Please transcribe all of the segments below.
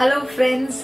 Hello friends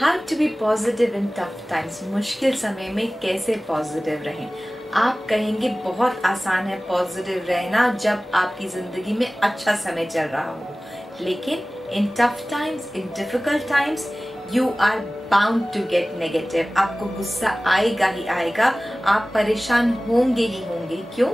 how to be positive in tough times मुश्किल समय में कैसे पॉजिटिव रहें? आप कहेंगे, बहुत आसान है पॉजिटिव रहना जब आपकी ज़िंदगी में अच्छा समय चल रहा हो. लेकिन in tough times in difficult times you are bound to get negative आपको गुस्सा आएगा ही आएगा। आप परेशान होंगे ही होंगे। क्यों?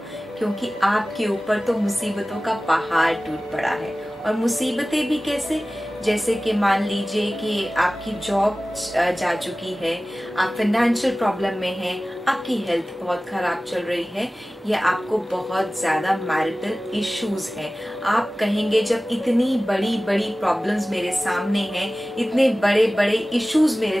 क्योंकि आपके ऊपर तो मुसीबतों का पहाड़ टूट पड़ा है। और मुसीबतें भी कैसे? जैसे कि मान लीजिए कि आपकी जॉब जा चुकी है, आप फिनेंशियल प्रॉब्लम में हैं, आपकी हेल्थ बहुत ख़राब चल रही है, या आपको बहुत ज़्यादा मैरिटल इश्यूज़ हैं। आप कहेंगे, जब इतनी बड़ी बड़ी प्रॉब्लम्स मेरे सामने हैं, इतने बड़े बड़े इश्यूज़ मेरे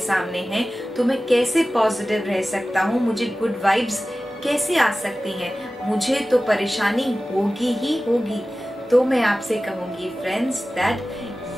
सामने हैं तो मैं कैसे पॉजिटिव रह सकता हूँ? मुझे गुड वाइब्स कैसे आ सकती हैं? मुझे तो परेशानी होगी ही होगी। तो मैं आपसे कहूँगी फ्रेंड्स दैट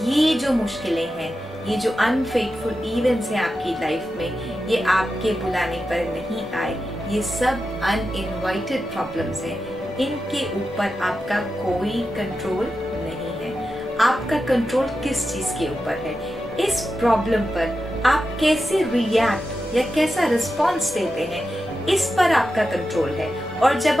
ये जो मुश्किलें हैं, ये जो अनफेटफुल इवेंट्स हैं आपकी लाइफ में, ये आपके बुलाने पर नहीं आए। ये सब अनइनवाइटेड प्रॉब्लम्स हैं। इनके ऊपर आपका कोई कंट्रोल नहीं है। आपका कंट्रोल किस चीज़ के ऊपर है? इस प्रॉब्लम पर आप कैसे रिएक्ट या कैसा रिस्पॉन्स देते हैं? इस पर आपका कंट्रोल है। और जब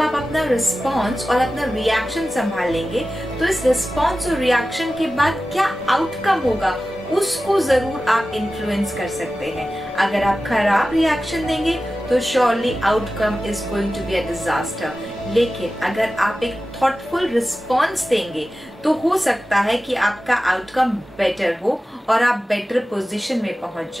आप अपना रिस्पॉन्स और अपना रिएक्शन संभाल लेंगे तो इस रिस्पॉन्स और रिएक्शन के बाद क्या आउटकम होगा, उसको ज़रूर आप इन्फ्लुएंस कर सकते हैं। अगर आप खराब रिएक्शन देंगे तो surely outcome is going to be a disaster लेकिन अगर आप एक थॉटफुल रिस्पॉन्स देंगे तो हो सकता है कि आपका आउटकम बेटर हो और आप बेटर पोजिशन में पहुँच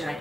जाएँ।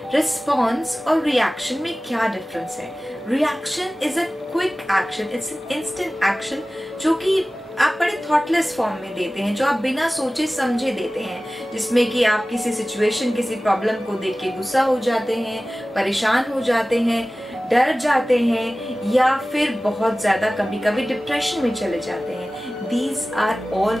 रिस्पॉन्स और रिएक्शन में क्या डिफरेंस है? Reaction is a quick action it's an instant action जो कि आप बड़े थॉटलेस फॉर्म में देते हैं, जो आप बिना सोचे समझे देते हैं, जिसमें कि आप किसी सिचुएशन किसी प्रॉब्लम को देख के गुस्सा हो जाते हैं, परेशान हो जाते हैं, डर जाते हैं, या फिर बहुत ज़्यादा कभी कभी डिप्रेशन में चले जाते हैं। These are all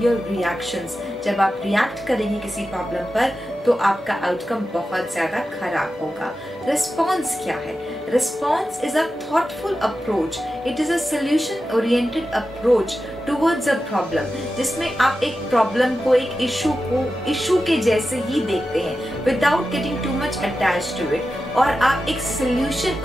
your reactions जब आप रिएक्ट करेंगे किसी प्रॉब्लम पर तो आपका आउटकम बहुत ज़्यादा खराब होगा। रिस्पॉन्स क्या है? Response is a thoughtful approach it is a solution oriented approach towards a problem जिसमें आप एक प्रॉब्लम को, एक इशू को इशू के जैसे ही देखते हैं without getting too much attach to it और आप एक सोल्यूशन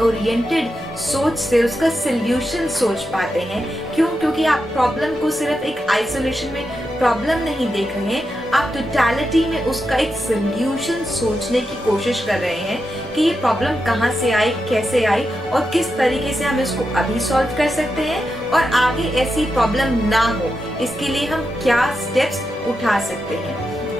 ओरिएंटेड सोच से उसका सोल्यूशन सोच पाते हैं। क्यों? क्योंकि आप प्रॉब्लम को सिर्फ़ एक आइसोलेशन में प्रॉब्लम नहीं देख रहे हैं। आप टोटलिटी में उसका एक सोल्यूशन सोचने की कोशिश कर रहे हैं कि ये प्रॉब्लम कहाँ से आई, कैसे आई और किस तरीके से हम इसको अभी सॉल्व कर सकते हैं और आगे ऐसी प्रॉब्लम ना हो। इसके लिए हम क्या स्टेप्स उठा सकते हैं?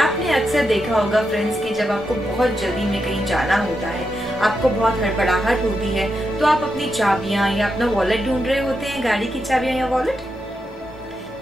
आपने अक्सर देखा होगा फ्रेंड्स कि जब आपको बहुत जल्दी में कहीं जाना होता है, आपको बहुत हड़बड़ाहट होती है तो आप अपनी चाबियाँ या अपना वॉलेट ढूंढ रहे होते हैं, गाड़ी की चाबियाँ या वॉलेट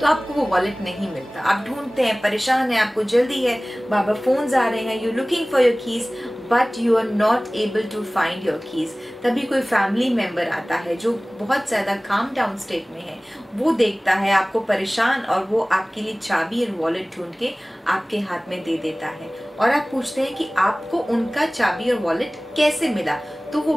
तो आपको वो वॉलेट नहीं मिलता। आप ढूंढते हैं, परेशान है, आपको जल्दी है। बाबा फ़ोन आ रहे हैं you looking for your keys but you are not able to find your keys तभी कोई फैमिली मेंबर आता है जो बहुत ज़्यादा काम डाउन स्टेट में है। वो देखता है, आपको परेशान और वो आपके लिए चाबी और वॉलेट ढूंढ के आपके हाथ में दे देता है। और आप पूछते हैं कि आपको उनका चाबी और वॉलेट कैसे मिला? तो वो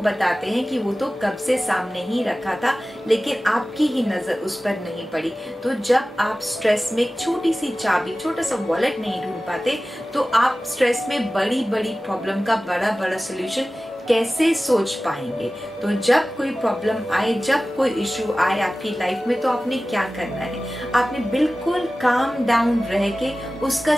बताते हैं कि वो तो कब से सामने ही रखा था, लेकिन आपकी ही नज़र उस पर नहीं पड़ी। तो जब आप स्ट्रेस में छोटी सी चाबी छोटा सा वॉलेट नहीं ढूंढ पाते तो आप स्ट्रेस में बड़ी बड़ी प्रॉब्लम का बड़ा बड़ा सोल्यूशन कैसे सोच पाएँगे? तो जब कोई प्रॉब्लम आए, जब कोई इश्यू आए आपकी लाइफ में तो आपने क्या करना है? आपने बिल्कुल काम डाउन रह के उसका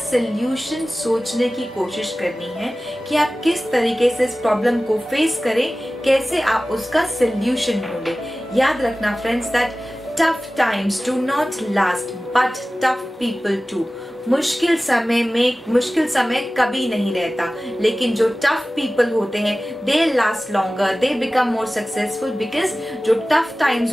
सोल्यूशन सोचने की कोशिश करनी है कि आप किस तरीके से इस प्रॉब्लम को फेस करें, कैसे आप उसका सल्यूशन ढूंढे। याद रखना friends that tough times do not last but tough people too मुश्किल समय में, मुश्किल समय कभी नहीं रहता। लेकिन जो टफ पीपल होते हैं they last longer they become more successful because जो टफ टाइम्स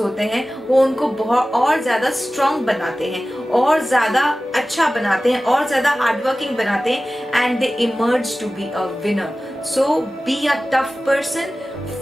होते हैं, वो उनको बहुत, और ज़्यादा स्ट्रांग बनाते हैं, और ज़्यादा अच्छा बनाते हैं, और ज़्यादा हार्डवर्किंग बनाते हैं and they emerge to be a winner so be a tough person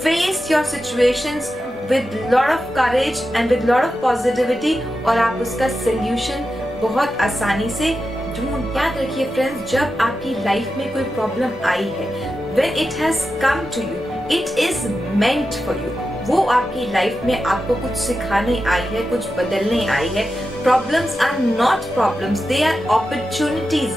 face your situations with lot of courage and with lot of positivity और आप उसका सोल्यूशन बहुत आसानी से ढूंढ याद रखिए फ्रेंड्स जब आपकी लाइफ में कोई प्रॉब्लम आई है, when it has come to you, it is meant for you. वो आपकी लाइफ में आपको कुछ सिखाने आई है, कुछ बदलने आई है। Problems are not problems they are opportunities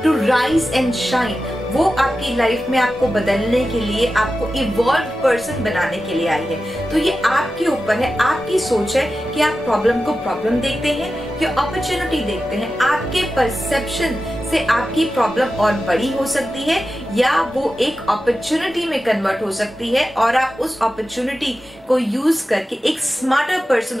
to rise and shine वो आपकी लाइफ में आपको बदलने के लिए, आपको इवॉल्व पर्सन बनाने के लिए आई है। तो ये आपके ऊपर है, आपकी सोच है कि आप प्रॉब्लम को प्रॉब्लम देखते हैं या अपॉर्चुनिटी देखते हैं। आपके परसेप्शन से आपकी प्रॉब्लम और बड़ी हो सकती है, या वो एक अपॉर्चुनिटी में कन्वर्ट हो सकती है, और आप उस अपॉर्चुनिटी को यूज़ करके एक स्मार्टर पर्सन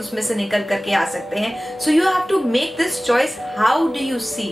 उसमें से निकल करके आ सकते हैं। So you have to make this choice how do you see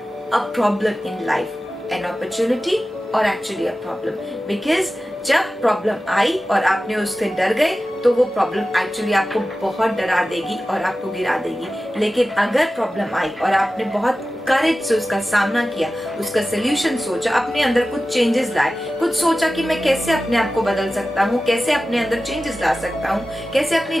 a problem in life an opportunity और एक्चुअली अ प्रॉब्लम बिकॉज़ जब प्रॉब्लम आई और आपने उससे डर गए तो वो प्रॉब्लम एक्चुअली आपको बहुत डरा देगी और आपको गिरा देगी। लेकिन अगर प्रॉब्लम आई और आपने बहुत करेज से उसका सामना किया, उसका सोल्यूशन सोचा, अपने अंदर कुछ चेंजेस लाए, कुछ सोचा कि मैं कैसे अपने आप को बदल सकता हूँ, कैसे अपने अंदर चेंजेस ला सकता हूँ, कैसे अपनी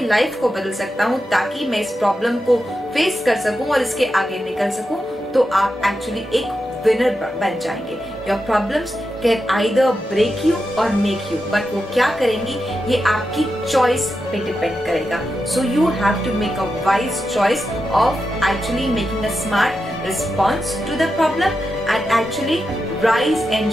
लाइफ को बदल सकता हूँ ताकि मैं इस प्रॉब्लम को फेस कर सकूँ और इसके आगे निकल सकूँ तो आप एक्चुअली एक विनर बन जाएँगे। Your problems can either break you और मेक यू बट वो क्या करेंगी? ये आपकी चॉइस पे डिपेंड करेगा. So you have to make a wise choice of actually making a smart response to the problem and actually rise and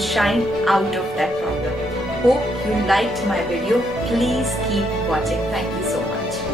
shine out of that problem hope you like my video please keep watching thank you so much